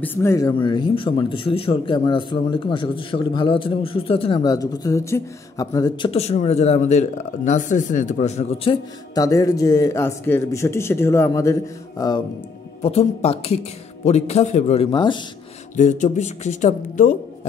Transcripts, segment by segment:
বিসমুল্লাহ রহমান রহিম। সম্মানিত সুদী সকলকে আমার আসসালামু আলাইকুম। আশা করছি সকলে ভালো আছেন এবং সুস্থ আছেন। আমরা আজ উপস্থিত হচ্ছি আপনাদের ছোট্ট শ্রমিকরা যারা আমাদের নার্সারি শ্রেণীতে পড়াশোনা করছে, তাদের যে আজকের বিষয়টি, সেটি হলো আমাদের প্রথম পাক্ষিক পরীক্ষা ফেব্রুয়ারি মাস দু হাজার চব্বিশ খ্রিস্টাব্দ,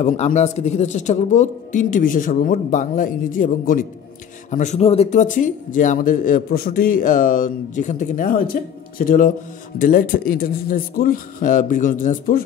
এবং আমরা আজকে দেখিতে চেষ্টা করব তিনটি বিষয় সর্বমোট, বাংলা, ইংরেজি এবং গণিত। আমরা সুন্দরভাবে দেখতে পাচ্ছি যে আমাদের প্রশ্নটি যেখান থেকে নেওয়া হয়েছে, সেটি হলো delight international school Birganj Dinajpur.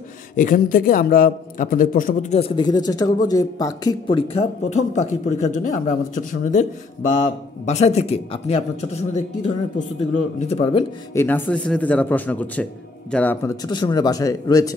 এখান থেকে আমরা আপনাদের প্রশ্নপত্রটি আজকে দেখে দেওয়ার চেষ্টা করব যে পাক্ষিক পরীক্ষা, প্রথম পাক্ষিক পরীক্ষার জন্য আমরা আমাদের ছোট শ্রমিকদের বা বাসায় থেকে আপনি আপনার ছোট শ্রমিকদের কী ধরনের প্রস্তুতিগুলো নিতে পারবেন, এই নার্সারি শ্রেণীতে যারা পড়াশোনা করছে, যারা আপনাদের ছোট শ্রমিকরা বাসায় রয়েছে।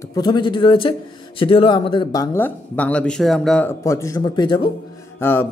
তো প্রথমে যেটি রয়েছে, সেটি হলো আমাদের বাংলা। বাংলা বিষয়ে আমরা পঁয়ত্রিশ নম্বর পেয়ে যাব।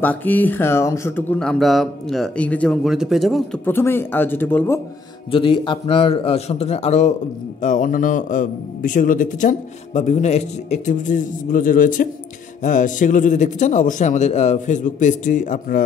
বাকি অংশটুকুন আমরা ইংরেজি এবং গণিতে পেয়ে যাব। তো প্রথমেই যেটি বলব, যদি আপনার সন্তানের আরও অন্যান্য বিষয়গুলো দেখতে চান বা বিভিন্ন অ্যাক্টিভিটিসগুলো যে রয়েছে সেগুলো যদি দেখতে চান, অবশ্যই আমাদের ফেসবুক পেজটি আপনারা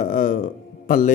পারলে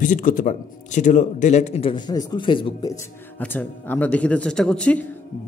ভিজিট করতে পারেন। সেটি হলো delight international school Facebook page আচ্ছা আমরা দেখিয়ে দেওয়ার চেষ্টা করছি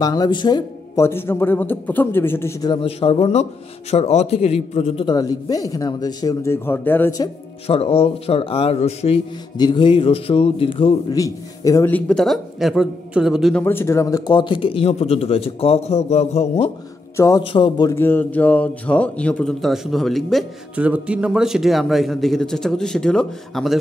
বাংলা বিষয়ে পঁয়ত্রিশ নম্বরের মধ্যে প্রথম যে বিষয়টি, সেটি হলো আমাদের স্বরবর্ণ। স্বর অ থেকে রি পর্যন্ত তারা লিখবে। এখানে আমাদের সেই অনুযায়ী ঘর দেওয়া রয়েছে। স্বর অ, স্বর আ, রস্যই, দীর্ঘই, রস্যৌ, দীর্ঘ রি এভাবে লিখবে তারা। এরপর চলে যাব দুই নম্বরে, সেটি হলো আমাদের ক থেকে ইহ পর্যন্ত রয়েছে। ক, খ, গ, ঘ উ চ, ছ, বর্গীয়, জ, ঝ ইহ পর্যন্ত তারা সুন্দরভাবে লিখবে। চলে যাব তিন নম্বরে, সেটি আমরা এখানে দেখে দেওয়ার চেষ্টা করছি। সেটি হলো আমাদের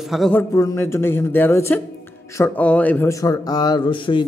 ফাঁকা ঘর পূরণের জন্য এখানে দেওয়া রয়েছে। স্বর অ এভাবে স্বর আ, রস্যই,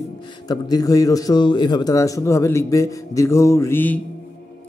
তারপর দীর্ঘ ই, রস্যৌ, এভাবে তারা সুন্দরভাবে লিখবে। দীর্ঘ রি,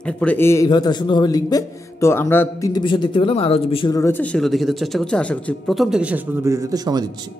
এরপরে এ এইভাবে তারা সুন্দরভাবে লিখবে। তো আমরা তিনটি বিষয় দেখতে পেলাম। আরও যে বিষয়গুলো রয়েছে, সেগুলো দেখে চেষ্টা করছি। আশা করছি প্রথম থেকে শেষ পর্যন্ত ভিডিওটিতে সময় দিচ্ছি।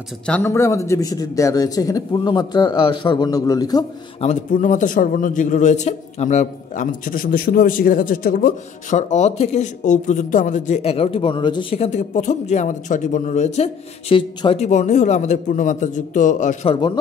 আচ্ছা চার নম্বরে আমাদের যে বিষয়টি দেওয়া রয়েছে এখানে পূর্ণমাত্রার আহ, স্বরবর্ণগুলো লিখো। আমাদের পূর্ণমাত্রার স্বরবর্ণ যেগুলো রয়েছে আমরা আমাদের ছোটো সুন্দর সুন্দরভাবে শিখে রাখার চেষ্টা করব। স্বর অ থেকে ও পর্যন্ত আমাদের যে এগারোটি বর্ণ রয়েছে সেখান থেকে প্রথম যে আমাদের ছয়টি বর্ণ রয়েছে সেই ছয়টি বর্ণই হলো আমাদের পূর্ণমাত্রাযুক্ত স্বরবর্ণ।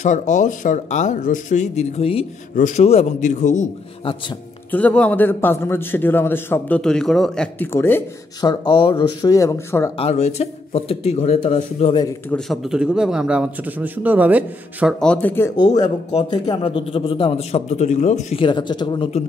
স্বর অ স্বর আ রস্যই দীর্ঘই রস্যৌ এবং দীর্ঘ উ আচ্ছা চলে যাব। আমাদের পাঁচ নম্বর সেটি হলো আমাদের শব্দ তৈরি করো। একটি করে স্বর অ, রস্যই এবং স্বর আর রয়েছে। প্রত্যেকটি ঘরে তারা সুন্দরভাবে এক একটি করে শব্দ তৈরি করবে এবং আমরা আমাদের ছোটো সময় সুন্দরভাবে স্বর অ থেকে ও এবং ক থেকে আমরা দুটো পর্যন্ত আমাদের শব্দ তৈরিগুলো শিখে রাখার চেষ্টা করব নতুন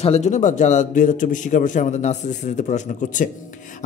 সালের জন্য বা যারা দুই হাজার চব্বিশ শিক্ষাবর্ষে আমাদের নার্সারি শ্রেণীতে পড়াশোনা করছে।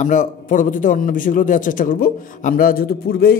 আমরা পরবর্তীতে অন্য বিষয়গুলো দেওয়ার চেষ্টা করব। আমরা যেহেতু পূর্বেই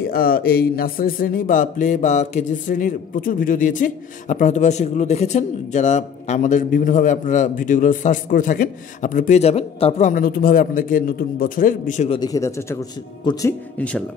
এই নার্সারি শ্রেণি বা প্লে বা কেজি শ্রেণির প্রচুর ভিডিও দিয়েছি। আপনারা হয়তোবা সেগুলো দেখেছেন। যারা আমাদের বিভিন্নভাবে আপনারা ভিডিওগুলো সার্চ করে থাকেন, আপনারা পেয়ে যাবেন। তারপর আমরা নতুনভাবে আপনাদেরকে নতুন বছরের বিষয়গুলো দেখিয়ে দেওয়ার চেষ্টা করছি করছি, ইনশাল্লাহ।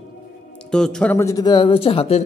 তো ছয় নম্বর যেটি দেওয়া রয়েছে, হাতের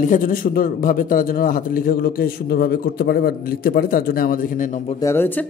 লেখার জন্য সুন্দরভাবে তারা যেন হাতের লেখাগুলোকে সুন্দরভাবে করতে পারে বা লিখতে পারে, তার জন্য আমাদের এখানে নম্বর দেওয়া রয়েছে।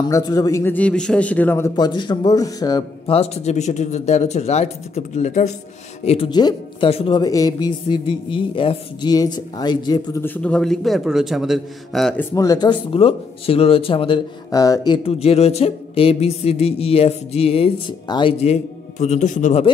আমরা চলে যাব ইংরেজি বিষয়ে, সেটি হলো আমাদের পঁয়ত্রিশ নম্বর ফার্স্ট যে বিষয়টি দেওয়া রয়েছে write capital letters A to J তারা সুন্দরভাবে A B C D E F G H I J পর্যন্ত সুন্দরভাবে লিখবে। এরপর রয়েছে আমাদের স্মল লেটার্সগুলো সেগুলো রয়েছে আমাদের এ টু জে রয়েছে। A B C D E F G H I J পর্যন্ত সুন্দরভাবে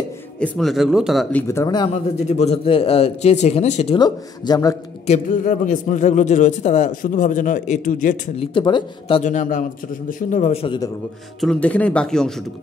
স্মল লেটারগুলো তারা লিখবে। তার মানে আমাদের যেটি বোঝাতে চেয়েছে এখানে সেটি হলো যে আমরা ক্যাপিটাল লেটার এবং স্মল লেটারগুলো যে রয়েছে তারা সুন্দরভাবে যেন এ টু জেড লিখতে পারে, তার জন্য আমরা আমাদের ছোটো সুন্দর সুন্দরভাবে সহযোগিতা করব। চলুন দেখে নেই বাকি অংশটুকু।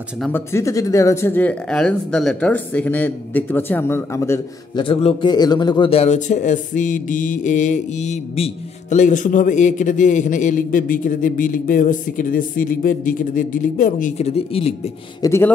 আচ্ছা নাম্বার থ্রিতে যেটি দেওয়া রয়েছে যে অ্যারেঞ্জ দ্য লেটার্স এখানে দেখতে পাচ্ছি আমরা আমাদের লেটারগুলোকে এলোমেলো করে দেওয়া রয়েছে C D A E B তাহলে এগুলো সুন্দরভাবে এ কেটে দিয়ে, এখানে এ লিখবে বি কেটে দিয়ে বি লিখবে এভাবে সি কেটে দিয়ে সি লিখবে ডি কেটে দিয়ে ডি লিখবে, এবং ই কেটে দিয়ে ই লিখবে। এটি গেল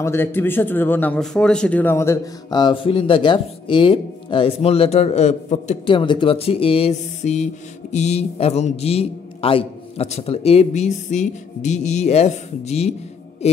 আমাদের একটি বিষয়, চলে যাব নাম্বার ফোরে সেটি হলো আমাদের fill in the gaps A small letter প্রত্যেকটি আমরা দেখতে পাচ্ছি এ সি ই এবং জি আই আচ্ছা তাহলে A B C D E F G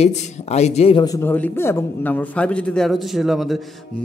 H I J এইভাবে সুন্দরভাবে লিখবে এবং নাম্বার ফাইভে যেটি দেওয়া রয়েছে সেটা হলো আমাদের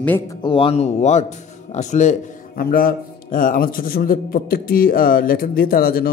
মেক ওয়ান ওয়ার্ড আসলে আমরা আমাদের ছোটো সময়দের প্রত্যেকটি লেটার দিয়ে তারা যেন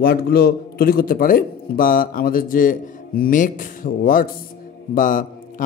ওয়ার্ডগুলো তৈরি করতে পারে বা আমাদের যে মেক ওয়ার্ডস বা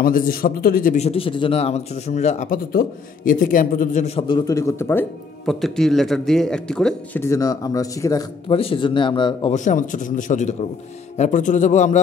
আমাদের যে শব্দ তৈরির যে বিষয়টি সেটি যেন আমাদের ছোটো সময়রা আপাতত এ থেকে এম পর্যন্ত যেন শব্দগুলো তৈরি করতে পারে। প্রত্যেকটি লেটার দিয়ে একটি করে সেটি যেন আমরা শিখে রাখতে পারি, সেজন্য আমরা অবশ্যই আমাদের ছোটো সময় সহযোগিতা করব। এরপরে চলে যাব আমরা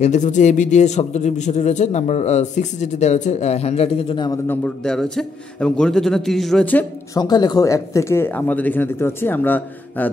এখানে দেখতে পাচ্ছি এবি দিয়ে শব্দটির বিষয়টি রয়েছে। নাম্বার সিক্স যেটি দেওয়া রয়েছে হ্যান্ড রাইটিংয়ের জন্য আমাদের নম্বর দেওয়া রয়েছে। এবং গণিতের জন্য তিরিশ রয়েছে। সংখ্যা লেখো এক থেকে আমাদের এখানে দেখতে পাচ্ছি, আমরা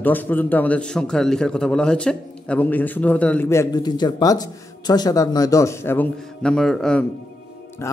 দশ পর্যন্ত আমাদের সংখ্যা লেখার কথা বলা হয়েছে। এবং এখানে সুন্দরভাবে তারা লিখবে এক, দুই, তিন, চার, পাঁচ, ছয়, সাত, আট, নয়, দশ। এবং নাম্বার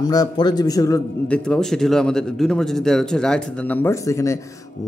আমরা পরের যে বিষয়গুলো দেখতে পাবো, সেটি হলো আমাদের দুই নম্বর যেটি দেওয়া রয়েছে রাইট দ্য নাম্বার এখানে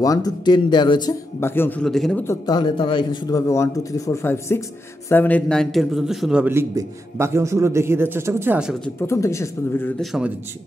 ওয়ান টু টেন দেওয়া রয়েছে, বাকি অংশগুলো দেখে নেব। তো তাহলে তারা এখানে শুধুভাবে one two three four five six seven eight nine ten পর্যন্ত শুধুভাবে লিখবে। বাকি অংশগুলো দেখিয়ে দেওয়ার চেষ্টা করছি। আশা করছি প্রথম থেকে শেষ পর্যন্ত ভিডিওটিতে সময় দিচ্ছি।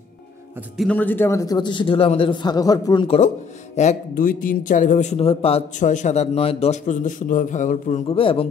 আচ্ছা তিন নম্বর যেটা আমরা দেখতে পাচ্ছি, সেটি হলো আমাদের ফাঁকা ঘর পূরণ করো। এক, দুই, তিন, চার, এভাবে সুন্দরভাবে পাঁচ, ছয়, সাত, আট, নয়, দশ পর্যন্ত সুন্দরভাবে ফাঁকা ঘর পূরণ করবে এবং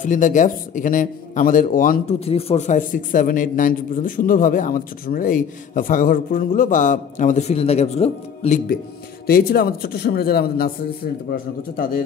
ফিল ইন দ্য গ্যাপস এখানে আমাদের one two three four five six seven eight nine পর্যন্ত সুন্দরভাবে আমাদের ছোটো সময়ের এই ফাঁকা ঘর পূরণগুলো বা আমাদের ফিল ইন দ্য গ্যাপসগুলো লিখবে। তো এই ছিল আমাদের ছোট্ট সময়ের যারা আমাদের নার্সারি শ্রেণীতে পড়াশোনা করছে, তাদের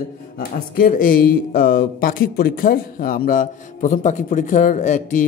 আজকের এই পাখিক পরীক্ষার আমরা প্রথম পাখিক পরীক্ষার একটি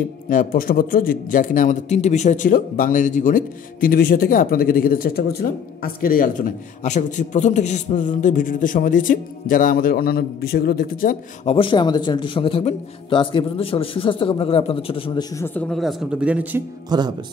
প্রশ্নপত্র যা কিনা আমাদের তিনটি বিষয় ছিল, বাংলা ইংরেজি গণিত, তিনটি বিষয় থেকে আপনাদেরকে দেখে দেওয়ার চেষ্টা করছিলাম আজকের এই আলোচনায়। আশা করছি প্রথম থেকে শেষ পর্যন্ত ভিডিওটিতে সময় দিয়েছি। যারা আমাদের অন্যান্য বিষয়গুলো দেখতে চান, অবশ্যই আমাদের চ্যানেলটির সঙ্গে থাকবেন। তো আজকে এই পর্যন্ত সকলে সুস্বাস্থ্য কামনা করে, আপনাদের ছোটো সময় সুস্বাস্থ্য কামনা করে আজকে আমরা বিদায় নিচ্ছি। খোদা হাফেজ।